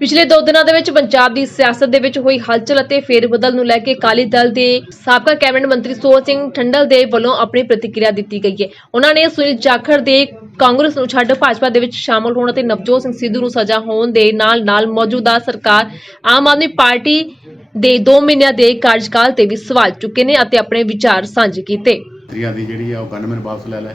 ਪਿਛਲੇ ਦੋ ਦਿਨਾਂ ਦੇ ਵਿੱਚ ਪੰਜਾਬ ਦੀ ਸਿਆਸਤ ਦੇ ਵਿੱਚ ਹੋਈ ਹਲਚਲ ਅਤੇ ਫੇਰਬਦਲ ਨੂੰ ਲੈ ਕੇ ਅਕਾਲੀ ਦਲ ਦੇ ਸਾਬਕਾ ਕੈਬਨਿਟ ਮੰਤਰੀ ਸੋਹ ਸਿੰਘ ਠੰਡਲ ਦੇ ਵੱਲੋਂ ਆਪਣੀ ਪ੍ਰਤੀਕਿਰਿਆ ਦਿੱਤੀ ਗਈ ਹੈ। ਉਹਨਾਂ ਨੇ ਸੁਨੀਲ ਜਾਖੜ ਦੇ ਕਾਂਗਰਸ ਨੂੰ ਛੱਡ ਭਾਜਪਾ ਦੇ ਵਿੱਚ ਸ਼ਾਮਲ ਹੋਣ ਅਤੇ ਨਵਜੋਤ ਸਿੰਘ ਸਿੱਧੂ ਨੂੰ ਸਜ਼ਾ ਹੋਣ ਦੇ ਨਾਲ-ਨਾਲ ਮੌਜੂਦਾ ਸਰਕਾਰ, ਆਮ ਆਦਮੀ ਪਾਰਟੀ ਦੇ 2 ਮਹੀਨਿਆਂ ਦੇ ਕਾਰਜਕਾਲ ਤੇ ਵੀ ਸਵਾਲ ਚੁੱਕੇ ਨੇ ਅਤੇ ਆਪਣੇ ਵਿਚਾਰ ਸਾਂਝੇ ਕੀਤੇ। ਤਰੀਆਂ ਦੀ ਜਿਹੜੀ ਆ ਉਹ ਗਨਮੈਨ ਵਾਪਸ ਲੈ ਲੈ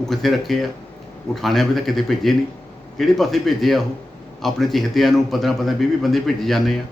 ਉਹ ਕਿੱਥੇ ਰੱਖੇ ਆ? ਉਹ ਥਾਣਿਆਂ ਵੀ ਤਾਂ ਕਿਤੇ ਭੇਜੇ ਨਹੀਂ। ਕਿਹੜੇ ਪਾਸੇ ਭੇਜੇ ਆ ਉਹ? ਆਪਣੇ ਚਿਹਤਿਆਂ ਨੂੰ 15 15 20 ਬੰਦੇ ਭੇਜੀ ਜਾਂਦੇ ਆ।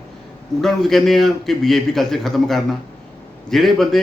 ਉਹਨਾਂ ਨੂੰ ਤਾਂ ਕਹਿੰਦੇ ਆ ਕਿ ਵੀਆਈਪੀ ਕਲਚਰ ਖਤਮ ਕਰਨਾ। ਜਿਹੜੇ ਬੰਦੇ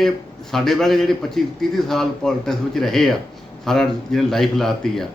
ਸਾਡੇ ਵਰਗੇ ਜਿਹੜੇ 25 30 ਸਾਲ ਪੋਲਿਟਿਕਸ ਵਿੱਚ ਰਹੇ ਆ, ਸਾਰਾ ਜਿਹੜਾ ਲਾਈਫ ਲਾਤੀ ਆ,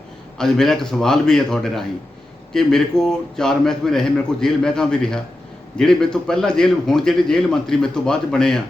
ਅੱਜ ਮੇਰਾ ਇੱਕ ਸਵਾਲ ਵੀ ਹੈ ਤੁਹਾਡੇ ਰਾਹੀਂ ਕਿ ਮੇਰੇ ਕੋਲ ਚਾਰ ਮਹਿਕਮੇ ਰਹੇ, ਮੇਰੇ ਕੋਲ ਜੇਲ੍ਹ ਮਹਿਕਮਾ ਵੀ ਰਿਹਾ। ਜਿਹੜੇ ਮੇਰੇ ਤੋਂ ਪਹਿਲਾਂ ਜੇਲ੍ਹ, ਹੁਣ ਜਿਹੜੇ ਜੇਲ੍ਹ ਮੰਤਰੀ ਮੇਰੇ ਤੋਂ ਬਾਅਦ 'ਚ ਬਣੇ ਆ,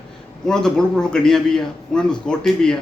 ਉਹਨਾਂ ਤੋਂ ਬੁਲਬੁਲ ਗੱਡੀਆਂ ਵੀ ਆ, ਉਹਨਾਂ ਨੂੰ ਸਿਕਿਉਰਿਟੀ ਵੀ ਆ,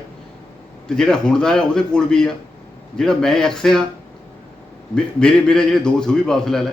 ਤੇ ਜਿਹੜਾ ਹੁਣ ਦਾ ਆ ਉਹਦੇ ਕੋਲ ਵੀ ਆ। ਜਿਹੜਾ ਮੈਂ ਐਕਸ ਆ ਮੇਰੇ ਮੇਰੇ ਜਿਹੜੇ ਦੋਸਤ ਉਹ ਵੀ ਵਾਪਸ ਲੈ ਲੈ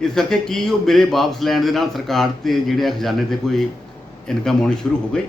ਇਸ ਕਰਕੇ ਕੀ ਉਹ ਮੇਰੇ ਵਾਪਸ ਲੈਣ ਦੇ ਨਾਲ ਸਰਕਾਰ ਤੇ ਜਿਹੜੇ ਆ ਖਜ਼ਾਨੇ ਤੇ ਕੋਈ ਇਨਕਮ ਆਉਣੀ ਸ਼ੁਰੂ ਹੋ ਗਈ,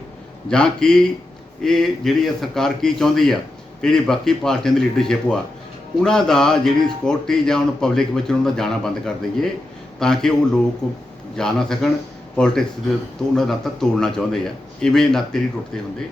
ਜਾਂ ਕੀ ਇਹ ਜਿਹੜੀ ਆ ਸਰਕਾਰ ਕੀ ਚਾਹੁੰਦੀ ਆ ਜਿਹੜੀ ਬਾਕੀ ਪਾਰਟੀਆਂ ਦੀ ਲੀਡਰਸ਼ਿਪ ਆ, ਉਹਨਾਂ ਦਾ ਜਿਹੜੀ ਸਿਕਿਉਰਿਟੀ ਜਾਂ ਉਹਨਾਂ ਪਬਲਿਕ ਵਿੱਚ ਉਹਨਾਂ ਦਾ ਜਾਣਾ ਬੰਦ ਕਰ ਦਈਏ, ਤਾਂ ਕਿ ਉਹ ਲੋਕ ਜਾ ਨਾ ਸਕਣ ਪੋਲਿਟਿਕਸ ਦੇ ਤੋਂ ਉਹਨਾਂ ਦਾ ਨਾਤਾ ਤੋੜਨਾ ਚਾਹੁੰਦੇ ਆ। ਇਵੇਂ ਨਾਤੇ ਨਹੀਂ ਟੁੱਟਦੇ ਹੁੰਦੇ।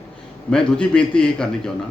ਮੈਂ ਦੂਜੀ ਬੇਨਤੀ ਇਹ ਕਰਨੀ ਚਾਹੁੰਦਾ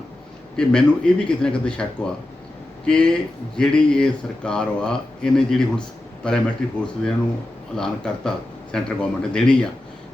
ਕਿ ਮੈਨੂੰ ਇਹ ਵੀ ਕਿਤੇ ਨਾ ਕਿਤੇ ਸ਼ੱਕ ਆ ਕਿ ਜਿਹੜੀ ਇਹ ਸਰਕਾਰ ਆ, ਇਹਨੇ ਜਿਹੜੀ ਹੁਣ ਪੈਰਾਮਿਲਟਰੀ ਫੋਰਸ ਦੇ ਨੂੰ ਐਲਾਨ ਕਰਤਾ ਸੈਂਟਰ ਗਵਰਨਮੈਂਟ ਨੇ ਦੇਣੀ ਆ,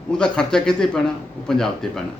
ਉਹਦਾ ਖਰਚਾ ਕਿਤੇ ਪੈਣਾ? ਉਹ ਪੰਜਾਬ ਤੇ ਪੈਣਾ।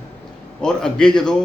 ਔਰ ਅੱਗੇ ਜਦੋਂ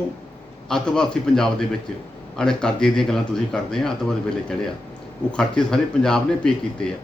ਅੱਤਵਾਦੀ ਪੰਜਾਬ ਦੇ ਵਿੱਚ ਆੜੇ ਕਰਜ਼ੇ ਦੀਆਂ ਗੱਲਾਂ ਤੁਸੀਂ ਕਰਦੇ ਆ ਅੱਤਵਾਦ ਵੇਲੇ ਚੜਿਆ ਉਹ ਖਰਚੇ ਸਾਰੇ ਪੰਜਾਬ ਨੇ ਪੇ ਕੀਤੇ ਆ।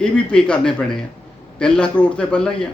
ਇਹ ਵੀ ਪੇ ਕਰਨੇ ਪੈਣੇ ਆ। 3 ਲੱਖ ਕਰੋੜ ਤੇ ਪਹਿਲਾਂ ਹੀ ਆ,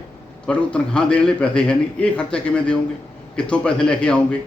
ਪਰ ਉਹ ਤਨਖਾਹ ਦੇਣ ਲਈ ਪੈਸੇ ਹੈ ਨਹੀਂ। ਇਹ ਖਰਚਾ ਕਿਵੇਂ ਦੇਵੋਗੇ ਕਿੱਥੋਂ ਪੈਸੇ ਲੈ ਕੇ ਆਓਗੇ?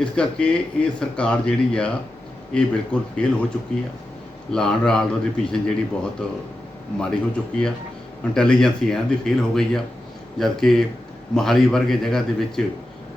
ਇਸ ਕਰਕੇ ਇਹ ਸਰਕਾਰ ਜਿਹੜੀ ਆ ਇਹ ਬਿਲਕੁਲ ਫੇਲ ਹੋ ਚੁੱਕੀ ਆ। ਲਾਣ ਆਰਡਰ ਦੀ ਪੀਛੇ ਜਿਹੜੀ ਬਹੁਤ ਮਾੜੀ ਹੋ ਚੁੱਕੀ ਆ। ਇੰਟੈਲੀਜੈਂਸੀ ਇਹਨਾਂ ਦੀ ਫੇਲ ਹੋ ਗਈ ਆ। ਜਦਕਿ ਮਹਾਲੀ ਵਰਗੇ ਜਗ੍ਹਾ ਦੇ ਵਿੱਚ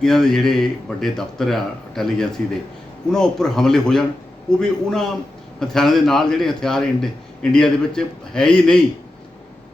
ਇਹਨਾਂ ਦੇ ਜਿਹੜੇ ਵੱਡੇ ਦਫ਼ਤਰ ਆ ਇੰਟੈਲੀਜੈਂਸੀ ਦੇ, ਉਹਨਾਂ ਉੱਪਰ ਹਮਲੇ ਹੋ ਜਾਣ। ਉਹ ਵੀ ਉਹਨਾਂ ਹਥਿਆਰਾਂ ਦੇ ਨਾਲ ਜਿਹੜੇ ਹਥਿਆਰ ਇੰਡ- ਇੰਡੀਆ ਦੇ ਵਿੱਚ ਹੈ ਹੀ ਨਹੀਂ।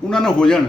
ਉਹਨਾਂ ਨਾਲ ਹੋ ਜਾਣ।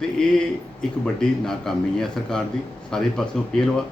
ਤੇ ਇਹ ਇੱਕ ਵੱਡੀ ਨਾਕਾਮੀ ਹੈ ਸਰਕਾਰ ਦੀ। ਸਾਰੇ ਪਾਸੋਂ ਫੇਲ ਵਾ।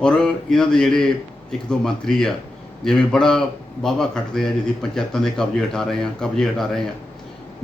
ਔਰ ਇਹਨਾਂ ਦੇ ਜਿਹੜੇ ਇੱਕ ਦੋ ਮੰਤਰੀ ਆ ਜਿਵੇਂ ਬੜਾ ਵਾਹਵਾ ਖੱਟਦੇ ਆ, ਜਿਹਦੀ ਪੰਚਾਇਤਾਂ ਦੇ ਕਬਜ਼ੇ ਹਟਾ ਰਹੇ ਆ, ਕਬਜ਼ੇ ਹਟਾ ਰਹੇ ਆ।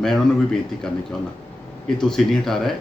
ਮੈਂ ਉਹਨਾਂ ਨੂੰ ਵੀ ਬੇਨਤੀ ਕਰਨੀ ਚਾਹੁੰਦਾ ਕਿ ਤੁਸੀਂ ਨਹੀਂ ਹਟਾ ਰਹੇ।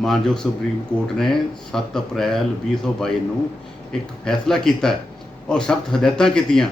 ਮਾਨਯੋਗ ਸੁਪਰੀਮ ਕੋਰਟ ਨੇ 7 ਅਪ੍ਰੈਲ 2022 ਨੂੰ ਇੱਕ ਫੈਸਲਾ ਕੀਤਾ ਔਰ ਸਖਤ ਹਦਾਇਤਾਂ ਕੀਤੀਆਂ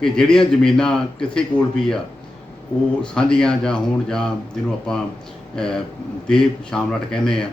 ਕਿ ਜਿਹੜੀਆਂ ਜ਼ਮੀਨਾਂ ਕਿਸੇ ਕੋਲ ਵੀ ਆ, ਉਹ ਸਾਂਝੀਆਂ ਜਾਂ ਹੋਣ ਜਾਂ ਜਿਹਨੂੰ ਆਪਾਂ ਦੇ ਸ਼ਾਮਲਾਟ ਕਹਿੰਦੇ ਆ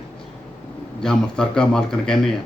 ਜਾਂ ਮੁਸ਼ਤਰਕਾ ਮਾਲਕਨ ਕਹਿੰਦੇ ਆ,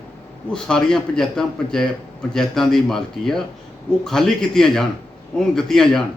ਉਹ ਸਾਰੀਆਂ ਪੰਚਾਇਤਾਂ, ਪੰਚਾਇ- ਪੰਚਾਇਤਾਂ ਦੀ ਮਾਲਕੀ ਆ। ਉਹ ਖਾਲੀ ਕੀਤੀਆਂ ਜਾਣ, ਉਹਨੂੰ ਦਿੱਤੀਆਂ ਜਾਣ।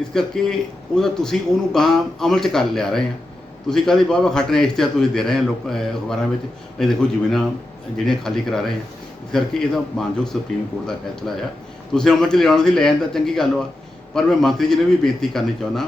ਇਸ ਕਰਕੇ ਉਹਦਾ ਤੁਸੀਂ ਉਹਨੂੰ ਗਾਂ ਅਮਲ ਚ ਕਰ ਲਿਆ ਰਹੇ ਆ। ਤੁਸੀਂ ਕਾਹਦੀ ਬਾਬਾ ਖੱਟ ਰਹੇ ਇਸ਼ਤਿਹਾਰ ਤੁਸੀਂ ਦੇ ਰਹੇ ਆ ਲੋਕ ਅਖਬਾਰਾਂ ਵਿੱਚ। ਇਹ ਦੇਖੋ ਜ਼ਮੀਨਾਂ ਜਿਹੜੀਆਂ ਖਾਲੀ ਕਰਾ ਰਹੇ ਆ। ਇਸ ਕਰਕੇ ਇਹਦਾ ਮਾਨਯੋਗ ਸੁਪਰੀਮ ਕੋਰਟ ਦਾ ਫੈਸਲਾ ਆ ਤੁਸੀਂ ਅਮਲ ਚ ਲਿਆਉਣਾ ਸੀ ਲੈਣ ਤਾਂ ਚੰਗੀ ਗੱਲ ਵਾ। ਪਰ ਮੈਂ ਮੰਤਰੀ ਜੀ ਨੂੰ ਵੀ ਬੇਨਤੀ ਕਰਨੀ ਚਾਹੁੰਦਾ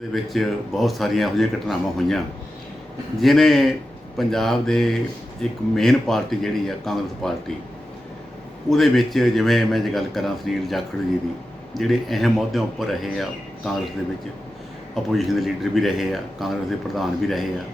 ਦੇ ਵਿੱਚ ਬਹੁਤ ਸਾਰੀਆਂ ਇਹੋ ਜਿਹੀਆਂ ਘਟਨਾਵਾਂ ਹੋਈਆਂ। ਜਿਹਨੇ ਪੰਜਾਬ ਦੇ ਇੱਕ ਮੇਨ ਪਾਰਟੀ ਜਿਹੜੀ ਆ, ਕਾਂਗਰਸ ਪਾਰਟੀ ਉਹਦੇ ਵਿੱਚ ਜਿਵੇਂ ਮੈਂ ਜੇ ਗੱਲ ਕਰਾਂ ਸੁਨੀਲ ਜਾਖੜ ਜੀ ਦੀ, ਜਿਹੜੇ ਅਹਿਮ ਅਹੁਦਿਆਂ ਉੱਪਰ ਰਹੇ ਆ, ਕਾਂਗਰਸ ਦੇ ਵਿੱਚ ਆਪੋਜੀਸ਼ਨ ਦੇ ਲੀਡਰ ਵੀ ਰਹੇ ਆ, ਕਾਂਗਰਸ ਦੇ ਪ੍ਰਧਾਨ ਵੀ ਰਹੇ ਆ,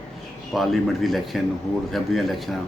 ਪਾਰਲੀਮੈਂਟ ਦੀ ਇਲੈਕਸ਼ਨ ਹੋਰ ਅਸੈਂਬਲੀ ਦੀਆਂ ਇਲੈਕਸ਼ਨਾਂ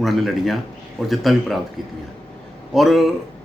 ਉਹਨਾਂ ਨੇ ਲੜੀਆਂ ਔਰ ਜਿੱਤਾਂ ਵੀ ਪ੍ਰਾਪਤ ਕੀਤੀਆਂ। ਔਰ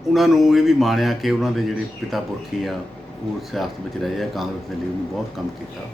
ਉਹਨਾਂ ਨੂੰ ਇਹ ਵੀ ਮਾਣਿਆ ਕਿ ਉਹਨਾਂ ਦੇ ਜਿਹੜੇ ਪਿਤਾ ਪੁਰਖੀ ਆ, ਉਹ ਸਿਆਸਤ ਵਿੱਚ ਰਹੇ ਆ, ਕਾਂਗਰਸ ਦੇ ਲਈ ਉਹਨੇ ਬਹੁਤ ਕੰਮ ਕੀਤਾ।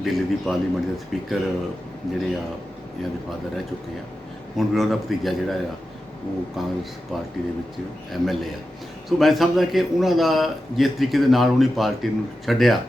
ਦਿੱਲੀ ਦੀ ਪਾਰਲੀਮੈਂਟ ਦੇ ਸਪੀਕਰ ਜਿਹੜੇ ਆ, ਇਹਨਾਂ ਦੇ ਫਾਦਰ ਰਹਿ ਚੁੱਕੇ ਆ। ਹੁਣ ਵੀ ਉਹਦਾ ਭਤੀਜਾ ਜਿਹੜਾ ਆ ਉਹ ਕਾਂਗਰਸ ਪਾਰਟੀ ਦੇ ਵਿੱਚ ਐਮਐਲਏ ਆ। ਸੋ ਮੈਂ ਸਮਝਦਾ ਕਿ ਉਹਨਾਂ ਦਾ ਜਿਸ ਤਰੀਕੇ ਦੇ ਨਾਲ ਉਹਨੇ ਪਾਰਟੀ ਨੂੰ ਛੱਡਿਆ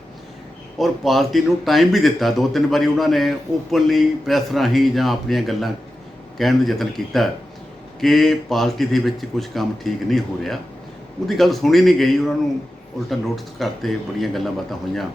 ਔਰ ਪਾਰਟੀ ਨੂੰ ਟਾਈਮ ਵੀ ਦਿੱਤਾ, ਦੋ ਤਿੰਨ ਵਾਰੀ ਉਹਨਾਂ ਨੇ ਓਪਨਲੀ ਪ੍ਰੈਸ ਰਾਹੀਂ ਜਾਂ ਆਪਣੀਆਂ ਗੱਲਾਂ ਕਹਿਣ ਦਾ ਯਤਨ ਕੀਤਾ ਕਿ ਪਾਰਟੀ ਦੇ ਵਿੱਚ ਕੁਝ ਕੰਮ ਠੀਕ ਨਹੀਂ ਹੋ ਰਿਹਾ। ਉਹਦੀ ਗੱਲ ਸੁਣੀ ਨਹੀਂ ਗਈ, ਉਹਨਾਂ ਨੂੰ ਉਲਟਾ ਨੋਟਿਸ ਕਰਤੇ ਬੜੀਆਂ ਗੱਲਾਂ ਬਾਤਾਂ ਹੋਈਆਂ।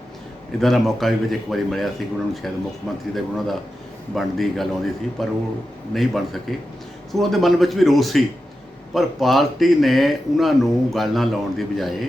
ਇਦਾਂ ਦਾ ਮੌਕਾ ਵੀ ਵਿੱਚ ਇੱਕ ਵਾਰੀ ਮਿਲਿਆ ਸੀ ਕਿ ਉਹਨਾਂ ਨੂੰ ਸ਼ਾਇਦ ਮੁੱਖ ਮੰਤਰੀ ਦਾ ਵੀ ਉਹਨਾਂ ਦਾ ਬਣਦੀ ਗੱਲ ਆਉਂਦੀ ਸੀ, ਪਰ ਉਹ ਨਹੀਂ ਬਣ ਸਕੇ। ਉਹਨਾਂ ਦੇ ਮਨ ਵਿੱਚ ਵੀ ਰੋਸ ਸੀ, ਪਰ ਪਾਰਟੀ ਨੇ ਉਹਨਾਂ ਨੂੰ ਗੱਲ ਨਾ ਲਾਉਣ ਦੀ ਬਜਾਏ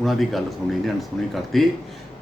ਉਹਨਾਂ ਦੀ ਗੱਲ ਸੁਣੀ ਨਹੀਂ ਅਣਸੁਣੀ ਕਰਤੀ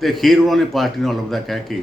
ਤੇ ਅਖੀਰ ਉਹਨਾਂ ਨੇ ਪਾਰਟੀ ਨੂੰ ਅਲਵਿਦਾ ਕਹਿ ਕੇ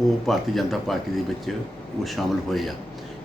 ਉਹ ਭਾਰਤੀ ਜਨਤਾ ਪਾਰਟੀ ਦੇ ਵਿੱਚ ਉਹ ਸ਼ਾਮਲ ਹੋਏ ਆ।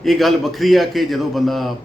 ਇਹ ਗੱਲ ਵੱਖਰੀ ਆ ਕਿ ਜਦੋਂ ਬੰਦਾ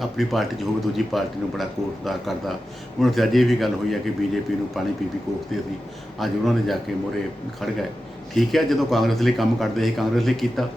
ਆਪਣੀ ਪਾਰਟੀ 'ਚ ਹੋਵੇ, ਦੂਜੀ ਪਾਰਟੀ ਨੂੰ ਬੜਾ ਕੋਸਦਾ ਕਰਦਾ ਹੁਣ ਤੇ ਅਜੇ ਵੀ ਗੱਲ ਹੋਈ ਆ ਕਿ ਬੀਜੇਪੀ ਨੂੰ ਪਾਣੀ ਪੀ ਪੀ ਕੋਸਦੇ ਸੀ। ਅੱਜ ਉਹਨਾਂ ਨੇ ਜਾ ਕੇ ਮੋਰੇ ਖੜ ਗਏ। ਠੀਕ ਹੈ, ਜਦੋਂ ਕਾਂਗਰਸ ਲਈ ਕੰਮ ਕਰਦੇ ਸੀ, ਕਾਂਗਰਸ ਲਈ ਕੀਤਾ।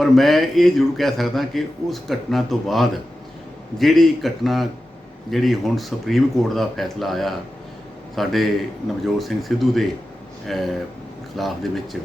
ਪਰ ਮੈਂ ਇਹ ਜ਼ਰੂਰ ਕਹਿ ਸਕਦਾ ਕਿ ਉਸ ਘਟਨਾ ਤੋਂ ਬਾਅਦ ਜਿਹੜੀ ਘਟਨਾ ਜਿਹੜੀ ਹੁਣ ਸੁਪਰੀਮ ਕੋਰਟ ਦਾ ਫੈਸਲਾ ਆਇਆ ਸਾਡੇ ਨਵਜੋਤ ਸਿੰਘ ਸਿੱਧੂ ਦੇ ਖਿਲਾਫ ਦੇ ਵਿੱਚ,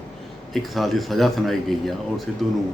ਇੱਕ ਸਾਲ ਦੀ ਸਜ਼ਾ ਸੁਣਾਈ ਗਈ ਆ, ਔਰ ਸਿੱਧੂ ਨੂੰ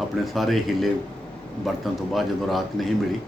ਆਪਣੇ ਸਾਰੇ ਹੀਲੇ ਵਰਤਣ ਤੋਂ ਬਾਅਦ ਜਦੋਂ ਰਾਤ ਨਹੀਂ ਮਿਲੀ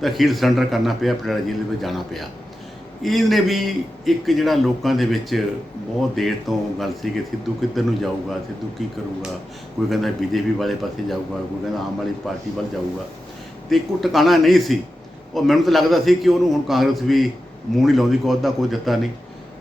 ਤਾਂ ਅਖੀਰ ਸਰੈਂਡਰ ਕਰਨਾ ਪਿਆ, ਪਟਿਆਲਾ ਜ਼ਿਲ੍ਹੇ ਵਿੱਚ ਜਾਣਾ ਪਿਆ। ਇਹਨੇ ਵੀ ਇੱਕ ਜਿਹੜਾ ਲੋਕਾਂ ਦੇ ਵਿੱਚ ਬਹੁਤ ਦੇਰ ਤੋਂ ਗੱਲ ਸੀ ਕਿ ਸਿੱਧੂ ਕਿੱਧਰ ਨੂੰ ਜਾਊਗਾ, ਸਿੱਧੂ ਕੀ ਕਰੂਗਾ? ਕੋਈ ਕਹਿੰਦਾ ਬੀਜੇਪੀ ਵਾਲੇ ਪਾਸੇ ਜਾਊਗਾ, ਕੋਈ ਕਹਿੰਦਾ ਆਮ ਵਾਲੀ ਪਾਰਟੀ ਵੱਲ ਜਾਊਗਾ। ਤੇ ਕੋਈ ਟਿਕਾਣਾ ਨਹੀਂ ਸੀ। ਉਹ ਮੈਨੂੰ ਤਾਂ ਲੱਗਦਾ ਸੀ ਕਿ ਉਹਨੂੰ ਹੁਣ ਕਾਂਗਰਸ ਵੀ ਮੂੰਹ ਨਹੀਂ ਲਾਉਂਦੀ, ਕੋਈ ਦਾ ਕੋਈ ਦਿੱਤਾ ਨਹੀਂ।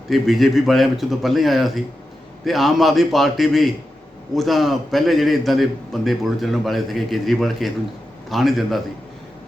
ਤੇ ਬੀਜੇਪੀ ਵਾਲਿਆਂ ਵਿੱਚੋਂ ਤਾਂ ਪਹਿਲਾਂ ਹੀ ਆਇਆ ਸੀ। ਤੇ ਆਮ ਆਦਮੀ ਪਾਰਟੀ ਵੀ ਉਹ ਤਾਂ ਪਹਿਲੇ ਜਿਹੜੇ ਇਦਾਂ ਦੇ ਬੰਦੇ ਬੋਲ ਚੱਲਣ ਵਾਲੇ ਸੀਗੇ, ਕੇਜਰੀਵਾਲ ਕਿਸੇ ਨੂੰ ਥਾਂ ਨਹੀਂ ਦਿੰਦਾ ਸੀ।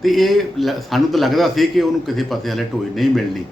ਤੇ ਇਹ ਲ- ਸਾਨੂੰ ਤਾਂ ਲੱਗਦਾ ਸੀ ਕਿ ਉਹਨੂੰ ਕਿਸੇ ਪਾਸੇ ਹਲੇ ਢੋਈ ਨਹੀਂ ਮਿਲਣੀ।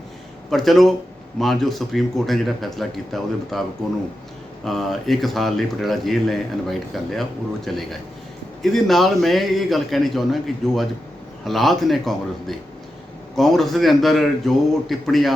ਪਰ ਚਲੋ, ਮਾਨਯੋਗ ਸੁਪਰੀਮ ਕੋਰਟ ਨੇ ਜਿਹੜਾ ਫੈਸਲਾ ਕੀਤਾ, ਉਹਦੇ ਮੁਤਾਬਕ ਉਹਨੂੰ ਇੱਕ ਸਾਲ ਲਈ ਪਟਿਆਲਾ ਜੇਲ੍ਹ ਨੇ ਇਨਵਾਈਟ ਕਰ ਲਿਆ ਉਹ ਚਲੇ ਗਏ। ਇਹਦੇ ਨਾਲ ਮੈਂ ਇਹ ਗੱਲ ਕਹਿਣੀ ਚਾਹੁੰਦਾ ਕਿ ਜੋ ਅੱਜ ਹਾਲਾਤ ਨੇ ਕਾਂਗਰਸ ਦੇ ਕਾਂਗਰਸ ਦੇ ਅੰਦਰ ਜੋ ਟਿੱਪਣੀਆਂ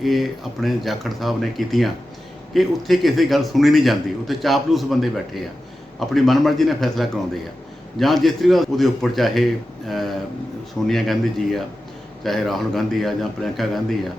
ਇਹ ਆਪਣੇ ਜਾਖੜ ਸਾਹਿਬ ਨੇ ਕੀਤੀਆਂ, ਕਿ ਉੱਥੇ ਕਿਸੇ ਗੱਲ ਸੁਣੀ ਨਹੀਂ ਜਾਂਦੀ, ਉੱਥੇ ਚਾਪਲੂਸ ਬੰਦੇ ਬੈਠੇ ਆ, ਆਪਣੀ ਮਨਮਰਜ਼ੀ ਨਾਲ ਫੈਸਲਾ ਕਰਾਉਂਦੇ ਆ। ਜਾਂ ਜਿਸ ਤਰੀਕੇ ਉਹਦੇ ਉੱਪਰ ਚਾਹੇ ਸੋਨੀਆ ਗਾਂਧੀ ਜੀ ਆ ਚਾਹੇ ਰਾਹੁਲ ਗਾਂਧੀ ਆ ਜਾਂ ਪ੍ਰਿਯੰਕਾ ਗਾਂਧੀ ਆ,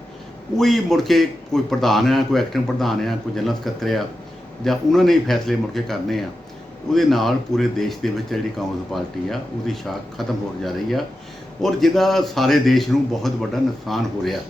ਕੋਈ ਮੁੜ ਕੇ ਕੋਈ ਪ੍ਰਧਾਨ ਆ, ਕੋਈ ਐਕਟਿੰਗ ਪ੍ਰਧਾਨ ਆ, ਕੋਈ ਜਨਰਲ ਸਕੱਤਰ ਆ, ਜਾਂ ਉਹਨਾਂ ਨੇ ਹੀ ਫੈਸਲੇ ਮੁੜ ਕੇ ਕਰਨੇ ਆ, ਉਹਦੇ ਨਾਲ ਪੂਰੇ ਦੇਸ਼ ਦੇ ਵਿੱਚ ਜਿਹੜੀ ਕਾਂਗਰਸ ਪਾਰਟੀ ਆ, ਉਹਦੀ ਸ਼ਾਖ ਖਤਮ ਹੋ ਜਾ ਰਹੀ ਆ। ਔਰ ਜਿਹਦਾ ਸਾਰੇ ਦੇਸ਼ ਨੂੰ ਬਹੁਤ ਵੱਡਾ ਨੁਕਸਾਨ ਹੋ ਰਿਹਾ,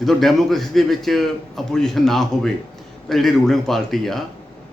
ਜਦੋਂ ਡੈਮੋਕ੍ਰੇਸੀ ਦੇ ਵਿੱਚ ਆਪੋਜੀਸ਼ਨ ਨਾ ਹੋਵੇ, ਤਾਂ ਜਿਹੜੀ ਰੂਲਿੰਗ ਪਾਰਟੀ ਆ,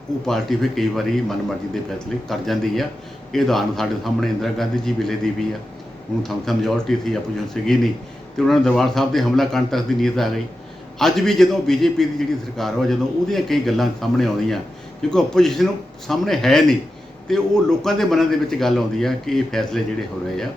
ਉਹ ਪਾਰਟੀ ਫਿਰ ਕਈ ਵਾਰੀ ਮਨਮਰਜ਼ੀ ਦੇ ਫੈਸਲੇ ਕਰ ਜਾਂਦੀ ਆ। ਇਹ ਉਦਾਹਰਨ ਸਾਡੇ ਸਾਹਮਣੇ ਇੰਦਰਾ ਗਾਂਧੀ ਜੀ ਵੇਲੇ ਦੀ ਵੀ ਆ। ਹੁਣ ਥਮ ਥਮ ਮੈਜੋਰਟੀ ਸੀ, ਆਪੋਜੀਸ਼ਨ ਸੀਗੀ ਨਹੀਂ। ਤੇ ਉਹਨਾਂ ਨੇ ਦਰਬਾਰ ਸਾਹਿਬ ਤੇ ਹਮਲਾ ਕਰਨ ਤੱਕ ਦੀ ਨੀਅਤ ਆ ਗਈ। ਅੱਜ ਵੀ ਜਦੋਂ ਬੀਜੇਪੀ ਦੀ ਜਿਹੜੀ ਸਰਕਾਰ ਵਾ, ਜਦੋਂ ਉਹਦੀਆਂ ਕਈ ਗੱਲਾਂ ਸਾਹਮਣੇ ਆਉਂਦੀਆਂ, ਕਿਉਂਕਿ ਆਪੋਜੀਸ਼ਨ ਸਾਹਮਣੇ ਹੈ ਨਹੀਂ, ਤੇ ਉਹ ਲੋਕਾਂ ਦੇ ਮਨਾਂ ਦੇ ਵਿੱਚ ਗੱਲ ਆਉਂਦੀ ਆ ਕਿ ਇਹ ਫੈਸਲੇ ਜਿਹੜੇ ਹੋ ਰਹੇ ਆ,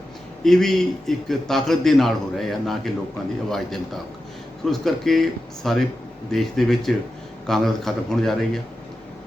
ਇਹ ਵੀ ਇੱਕ ਤਾਕਤ ਦੇ ਨਾਲ ਹੋ ਰਹੇ ਆ, ਨਾ ਕਿ ਲੋਕਾਂ ਦੀ ਆਵਾਜ਼ ਦੇ ਮੁਤਾਬਕ। ਸੋ ਇਸ ਕਰਕੇ ਸਾਰੇ ਦੇਸ਼ ਦੇ ਵਿੱਚ ਕਾਂਗਰਸ ਖਤਮ ਹੋਣ ਜਾ ਰਹੀ ਆ।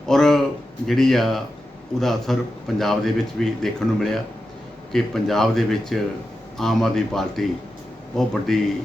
ਔਰ ਜਿਹੜੀ ਆ, ਉਹਦਾ ਅਸਰ ਪੰਜਾਬ ਦੇ ਵਿੱਚ ਵੀ ਦੇਖਣ ਨੂੰ ਮਿਲਿਆ। ਕਿ ਪੰਜਾਬ ਦੇ ਵਿੱਚ ਆਮ ਆਦਮੀ ਪਾਰਟੀ ਬਹੁਤ ਵੱਡੀ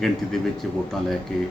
ਗਿਣਤੀ ਦੇ ਵਿੱਚ ਵੋਟਾਂ ਲੈ ਕੇ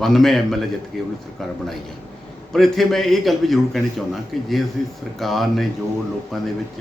92 ਐਮਐਲਏ ਜਿੱਤ ਕੇ ਉਹਨੇ ਸਰਕਾਰ ਬਣਾਈ ਆ ਪਰ ਇੱਥੇ ਮੈਂ ਇਹ ਗੱਲ ਵੀ ਜ਼ਰੂਰ ਕਹਿਣੀ ਚਾਹੁੰਦਾ ਕਿ ਜੇ ਅਸੀਂ ਸਰਕਾਰ ਨੇ ਜੋ ਲੋਕਾਂ ਦੇ ਵਿੱਚ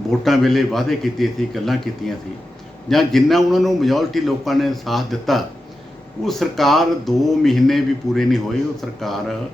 ਵੋਟਾਂ ਵੇਲੇ ਵਾਅਦੇ ਕੀਤੇ ਸੀ, ਗੱਲਾਂ ਕੀਤੀਆਂ ਸੀ, ਜਾਂ ਜਿੰਨਾ ਉਹਨਾਂ ਨੂੰ ਮੈਜੋਰਟੀ ਲੋਕਾਂ ਨੇ ਸਾਥ ਦਿੱਤਾ, ਉਹ ਸਰਕਾਰ 2 ਮਹੀਨੇ ਵੀ ਪੂਰੇ ਨਹੀਂ ਹੋਏ, ਉਹ ਸਰਕਾਰ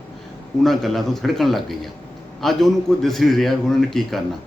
ਉਹਨਾਂ ਗੱਲਾਂ ਤੋਂ ਥੜਕਣ ਲੱਗ ਗਈ ਆ। ਅੱਜ ਉਹਨੂੰ ਕੋਈ ਦਿਸ ਨਹੀਂ ਰਿਹਾ ਵੀ ਉਹਨਾਂ ਨੇ ਕੀ ਕਰਨਾ।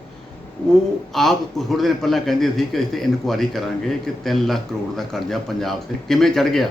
ਉਹ ਆਪ ਥੋੜ੍ਹੇ ਦਿਨ ਪਹਿਲਾਂ ਕਹਿੰਦੇ ਸੀ ਕਿ ਅਸੀਂ ਇਨਕੁਆਰੀ ਕਰਾਂਗੇ ਕਿ 3 ਲੱਖ ਕਰੋੜ ਦਾ ਕਰਜ਼ਾ ਪੰਜਾਬ 'ਤੇ ਕਿਵੇਂ ਚੜ ਗਿਆ।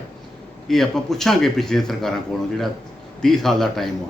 ਇਹ ਆਪਾਂ ਪੁੱਛਾਂਗੇ ਪਿਛਲੇ ਸਰਕਾਰਾਂ ਕੋਲੋਂ ਜਿਹੜਾ 30 ਸਾਲ ਦਾ ਟਾਈਮ ਆ।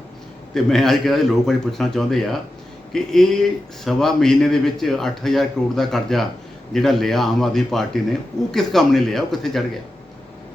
ਤੇ ਮੈਂ ਅੱਜ ਕਹਿੰਦਾ ਲੋਕ ਅੱਜ ਪੁੱਛਣਾ ਚਾਹੁੰਦੇ ਆ ਕਿ ਇਹ ਸਵਾ ਮਹੀਨੇ ਦੇ ਵਿੱਚ 8000 ਕਰੋੜ ਦਾ ਕਰਜ਼ਾ ਜਿਹੜਾ ਲਿਆ ਆਮ ਆਦਮੀ ਪਾਰਟੀ ਨੇ, ਉਹ ਕਿਸ ਕੰਮ ਨੇ ਲਿਆ, ਉਹ ਕਿੱਥੇ ਚੜ ਗਿਆ?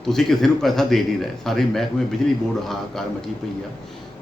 ਤੁਸੀਂ ਕਿਸੇ ਨੂੰ ਪੈਸਾ ਦੇ ਨਹੀਂ ਰਹੇ। ਸਾਰੇ ਮਹਿਕਮੇ ਬਿਜਲੀ ਬੋਰਡ ਹਾਹਾਕਾਰ ਮਚੀ ਪਈ ਆ।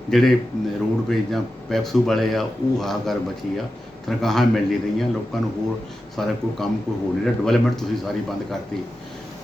ਜਿਹੜੇ ਰੋਡ ਪੇ ਜਾਂ ਪੈਪਸੂ ਵਾਲੇ ਆ, ਉਹ ਹਾਹਾਕਾਰ ਮਚੀ ਆ। ਤਨਖਾਹਾਂ ਮਿਲ ਨਹੀਂ ਰਹੀਆਂ, ਲੋਕਾਂ ਨੂੰ ਹੋਰ ਸਾਰਾ ਕੋਈ ਕੰਮ ਕੋਈ ਹੋ ਨਹੀਂ ਰਿਹਾ ਡਿਵੈਲਪਮੈਂਟ ਤੁਸੀਂ ਸਾਰੀ ਬੰਦ ਕਰਤੀ।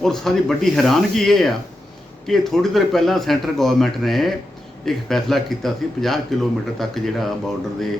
ਔਰ ਸਾਰੀ ਵੱਡੀ ਹੈਰਾਨਗੀ ਇਹ ਆ ਕਿ ਥੋੜੀ ਦੇਰ ਪਹਿਲਾਂ ਸੈਂਟਰ ਗਵਰਨਮੈਂਟ ਨੇ ਇੱਕ ਫੈਸਲਾ ਕੀਤਾ ਸੀ 50 ਕਿਲੋਮੀਟਰ ਤੱਕ ਜਿਹੜਾ ਬਾਰਡਰ ਦੇ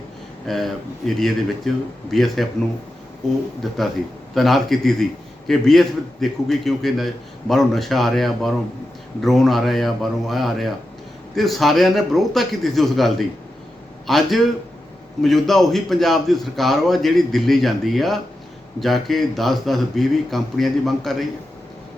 ਏਰੀਆ ਦੇ ਵਿੱਚ ਬੀਐਸਐਫ ਨੂੰ ਉਹ ਦਿੱਤਾ ਸੀ ਤਾਇਨਾਤ ਕੀਤੀ ਸੀ ਕਿ ਬੀਐਸਐਫ ਦੇਖੂਗੀ ਕਿਉਂਕਿ ਬਾਹਰੋਂ ਨਸ਼ਾ ਆ ਰਿਹਾ, ਬਾਹਰੋਂ ਡਰੋਨ ਆ ਰਿਹਾ, ਬਾਹਰੋਂ ਆ ਆ ਰਿਹਾ। ਤੇ ਸਾਰਿਆਂ ਨੇ ਵਿਰੋਧਤਾ ਕੀਤੀ ਸੀ ਉਸ ਗੱਲ ਦੀ। ਅੱਜ ਮੌਜੂਦਾ ਉਹੀ ਪੰਜਾਬ ਦੀ ਸਰਕਾਰ ਵਾ ਜਿਹੜੀ ਦਿੱਲੀ ਜਾਂਦੀ ਆ, ਜਾ ਕੇ 10 10 20 20 ਕੰਪਨੀਆਂ ਦੀ ਮੰਗ ਕਰ ਰਹੀ ਹੈ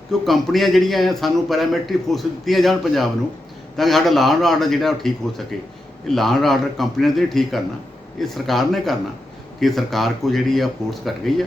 ਕਿ ਉਹ ਕੰਪਨੀਆਂ ਜਿਹੜੀਆਂ ਆ, ਸਾਨੂੰ ਪੈਰਾਮਿਲਟਰੀ ਫੋਰਸ ਦਿੱਤੀਆਂ ਜਾਣ ਪੰਜਾਬ ਨੂੰ, ਤਾਂ ਕਿ ਸਾਡਾ ਲਾਅ ਐਂਡ ਆਰਡਰ ਜਿਹੜਾ ਉਹ ਠੀਕ ਹੋ ਸਕੇ। ਇਹ ਲਾਅ ਐਂਡ ਆਰਡਰ ਕੰਪਨੀਆਂ ਦੇ ਠੀਕ ਕਰਨਾ, ਇਹ ਸਰਕਾਰ ਨੇ ਕਰਨਾ, ਕਿ ਸਰਕਾਰ ਕੋ ਜਿਹੜੀ ਆ ਫੋਰਸ ਘਟ ਗਈ ਆ।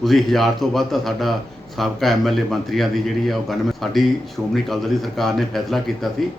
ਤੁਸੀਂ ਹਜ਼ਾਰ ਤੋਂ ਵੱਧ ਤਾਂ ਸਾਡਾ ਸਾਬਕਾ ਐਮਐਲਏ ਮੰਤਰੀਆਂ ਦੀ ਜਿਹੜੀ ਆ, ਉਹ ਗਨਮੈਨ ਸਾਡੀ ਸ਼੍ਰੋਮਣੀ ਅਕਾਲੀ ਦਲ ਦੀ ਸਰਕਾਰ ਨੇ ਫੈਸਲਾ ਕੀਤਾ ਸੀ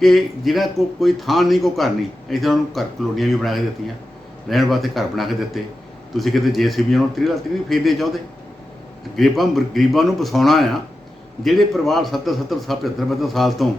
ਕਿ ਜਿਹਨਾਂ ਕੋ ਕੋਈ ਥਾਂ ਨਹੀਂ ਕੋ ਘਰ ਨਹੀਂ ਇੱਥੇ ਉਹਨਾਂ ਨੂੰ ਘਰ ਕਲੋਨੀਆਂ ਵੀ ਬਣਾ ਕੇ ਦਿੱਤੀਆਂ। ਰਹਿਣ ਵਾਸਤੇ ਘਰ ਬਣਾ ਕੇ ਦਿੱਤੇ। ਤੁਸੀਂ ਕਿਤੇ ਜੇਸੀਬੀਆਂ ਨੂੰ ਤਰੀ ਨਹੀਂ ਫੇਰਦੇ ਚਾਹੁੰਦੇ? ਗਰੀਬਾਂ ਗਰੀਬਾਂ ਨੂੰ ਬਸਾਉਣਾ ਆ। ਜਿਹੜੇ ਪਰਿਵਾਰ 70 70 70 75 ਸਾਲ ਤੋਂ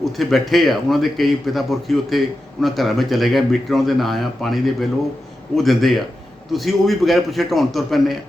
ਉੱਥੇ ਬੈਠੇ ਆ, ਉਹਨਾਂ ਦੇ ਕਈ ਪਿਤਾ ਪੁਰਖੀ ਉੱਥੇ ਉਹਨਾਂ ਘਰਾਂ ਵਿੱਚ ਚਲੇ ਗਏ, ਮੀਟਰਾਂ ਦੇ ਨਾਂ ਆ, ਪਾਣੀ ਦੇ ਬਿੱਲ ਉਹ ਉਹ ਦਿੰਦੇ ਆ। ਤੁਸੀਂ ਉਹ ਵੀ ਬਗੈਰ ਪੁੱਛੇ ਢਾਉਣ ਤੁਰ ਪੈਂਦੇ ਆ।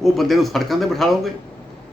ਉਹ ਬੰਦੇ ਨੂੰ ਸੜਕਾਂ ਤੇ ਬਿਠਾ ਲਓਗੇ?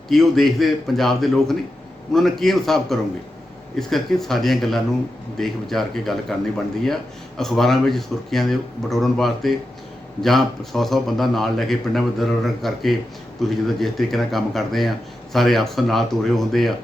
ਕੀ ਉਹ ਦੇਸ਼ ਦੇ, ਪੰਜਾਬ ਦੇ ਲੋਕ ਨੇ? ਉਹਨਾਂ ਨੂੰ ਕੀ ਇਨਸਾਫ ਕਰੋਗੇ? ਇਸ ਕਰਕੇ ਸਾਰੀਆਂ ਗੱਲਾਂ ਨੂੰ ਦੇਖ ਵਿਚਾਰ ਕੇ ਗੱਲ ਕਰਨੀ ਬਣਦੀ ਆ। ਅਖਬਾਰਾਂ ਵਿੱਚ ਸੁਰਖੀਆਂ ਦੇ ਬਟੋਰਨ ਵਾਸਤੇ ਜਾਂ 100-100 ਬੰਦਾ ਨਾਲ ਲੈ ਕੇ ਪਿੰਡਾਂ ਵਿੱਚ ਦਰ ਕਰਕੇ ਤੁਸੀਂ ਜਦੋਂ ਜਿਸ ਤਰੀਕੇ ਨਾਲ ਕੰਮ ਕਰਦੇ ਆ, ਸਾਰੇ ਅਫਸਰ ਨਾਲ ਤੋਰੇ ਹੁੰਦੇ ਆ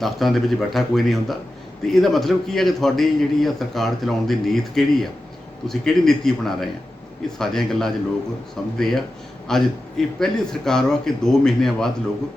ਦਫ਼ਤਰਾਂ ਦੇ ਵਿੱਚ ਬੈਠਾ ਕੋਈ ਨਹੀਂ ਹੁੰਦਾ। ਤੇ ਇਹਦਾ ਮਤਲਬ ਕੀ ਹੈ ਕਿ ਤੁਹਾਡੀ ਜਿਹੜੀ ਆ ਸਰਕਾਰ ਚਲਾਉਣ ਦੀ ਨੀਤ ਕਿਹੜੀ ਆ? ਤੁਸੀਂ ਕਿਹੜੀ ਨੀਤੀ ਅਪਣਾ ਰਹੇ ਆ? ਇਹ ਸਾਰੀਆਂ ਗੱਲਾਂ ਅੱਜ ਲੋਕ ਸਮਝਦੇ ਆ। ਅੱਜ ਇਹ ਪਹਿਲੀ ਸਰਕਾਰ ਵਾ ਕਿ 2 ਮਹੀਨਿਆਂ ਬਾਅਦ ਲੋਕ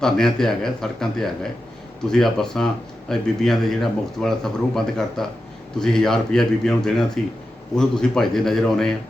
ਧਰਨਿਆਂ ਤੇ ਆ ਗਏ, ਸੜਕਾਂ ਤੇ ਆ ਗਏ। ਤੁਸੀਂ ਆ ਬੱਸਾਂ ਬੀਬੀਆਂ ਦੇ ਜਿਹੜਾ ਮੁਫਤ ਵਾਲਾ ਸਫ਼ਰ ਉਹ ਬੰਦ ਕਰਤਾ। ਤੁਸੀਂ 1000 ਰੁਪਇਆ ਬੀਬੀਆਂ ਨੂੰ ਦੇਣਾ ਸੀ, ਉਹ ਤੁਸੀਂ ਭਜਦੇ ਨਜ਼ਰ ਆਉਨੇ ਆ।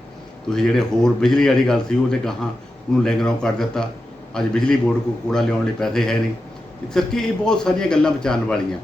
ਤੁਸੀਂ ਜਿਹੜੇ ਹੋਰ ਬਿਜਲੀ ਵਾਲੀ ਗੱਲ ਸੀ, ਉਹਦੇ ਗਾਹਾਂ ਉਹਨੂੰ ਲੈਂਗਰਾਉ ਕਰ ਦਿੱਤਾ। ਅੱਜ ਬਿਜਲੀ ਬੋਰਡ ਕੋਲ ਕੂੜਾ ਲਿਆਉਣ ਲਈ ਪੈਸੇ ਹੈ ਨਹੀਂ। ਇਸ ਕਰਕੇ ਇਹ ਬਹੁਤ ਸਾਰੀਆਂ ਗੱਲਾਂ ਵਿਚਾਰਨ ਵਾਲੀਆਂ।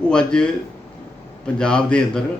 ਉਹ ਅੱਜ ਪੰਜਾਬ ਦੇ ਅੰਦਰ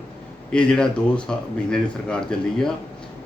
ਇਹ ਜਿਹੜਾ 2 ਮਹੀਨੇ ਦੀ ਸਰਕਾਰ ਚੱਲੀ ਆ,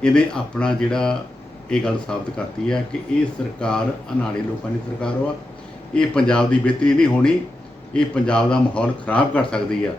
ਇਹਨੇ ਆਪਣਾ ਜਿਹੜਾ ਇਹ ਗੱਲ ਸਾਬਤ ਕਰਤੀ ਹੈ ਕਿ ਇਹ ਸਰਕਾਰ ਅਨਾੜੇ ਲੋਕਾਂ ਦੀ ਸਰਕਾਰ ਵਾ। ਇਹ ਪੰਜਾਬ ਦੀ ਬਿਹਤਰੀ ਨਹੀਂ ਹੋਣੀ। ਇਹ ਪੰਜਾਬ ਦਾ ਮਾਹੌਲ ਖਰਾਬ ਕਰ ਸਕਦੀ ਆ।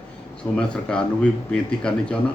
ਸੋ ਮੈਂ ਸਰਕਾਰ ਨੂੰ ਵੀ ਬੇਨਤੀ ਕਰਨੀ ਚਾਹੁੰਦਾ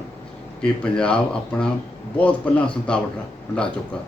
ਕਿ ਪੰਜਾਬ ਆਪਣਾ ਬਹੁਤ ਪਹਿਲਾਂ ਸੰਤਾਵਟ ਹੰਡਾ ਚੁੱਕਾ।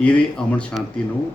ਇਹਦੇ ਅਮਨ ਸ਼ਾਂਤੀ ਨੂੰ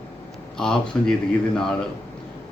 ਆਪ ਸੰਜੀਦਗੀ ਦੇ ਨਾਲ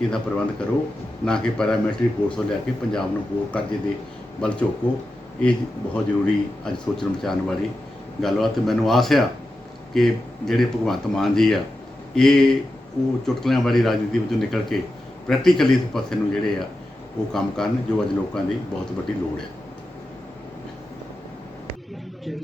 ਇਹਦਾ ਪ੍ਰਬੰਧ ਕਰੋ, ਨਾ ਕਿ ਪੈਰਾਮਿਲਟਰੀ ਫੋਰਸ ਤੋਂ ਲਿਆ ਕੇ ਪੰਜਾਬ ਨੂੰ ਹੋਰ ਕਰਜ਼ੇ ਦੇ ਬਲ ਝੋਕੋ ਇਹ ਬਹੁਤ ਜ਼ਰੂਰੀ ਅੱਜ ਸੋਚਣ ਵਿਚਾਰਨ ਵਾਲੀ ਗੱਲਬਾਤ ਤੇ ਮੈਨੂੰ ਆਸ ਆ ਕਿ ਜਿਹੜੇ ਭਗਵੰਤ ਮਾਨ ਜੀ ਆ, ਇਹ ਉਹ ਚੁਟਕਲਿਆਂ ਵਾਲੀ ਰਾਜਨੀਤੀ ਵਿੱਚੋਂ ਨਿਕਲ ਕੇ ਪ੍ਰੈਕਟੀਕਲੀ ਇਸ ਪਾਸੇ ਨੂੰ ਜਿਹੜੇ ਆ ਉਹ ਕੰਮ ਕਰਨ, ਜੋ ਅੱਜ ਲੋਕਾਂ ਦੀ ਬਹੁਤ ਵੱਡੀ ਲੋੜ ਹੈ।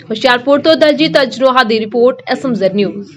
ਹੁਸ਼ਿਆਰਪੁਰ ਤੋਂ ਦਲਜੀਤ ਅਜਰੋਹਾ ਦੀ ਰਿਪੋਰਟ, ਐਸਐਮਜ਼ੈਡ ਨਿਊਜ਼।